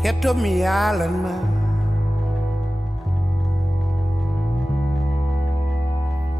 to mi yalan ma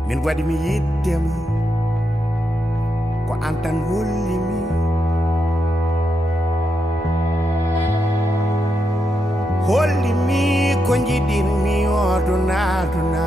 min waɗi mi yiddema ko an tan hollimi hollimi ko jiɗinmi oduna oh, aduna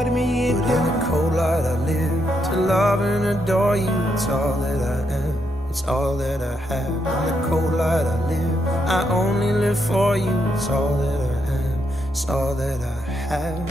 But hmm, in the cold light I live to love and adore you. It's all that I am. It's all that I have. In the cold light I live. I only live for you. It's all that I am. It's all that I have.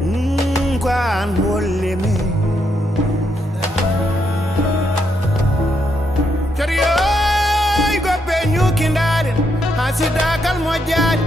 Mm, ko an hollimi coriyoy goɓɓe ñukindaren ha sidakal moƴƴani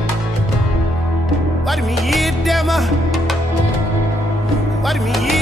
waɗmi yiddema waɗmi yiddema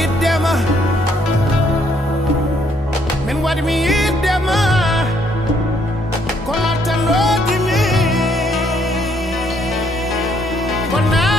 One man.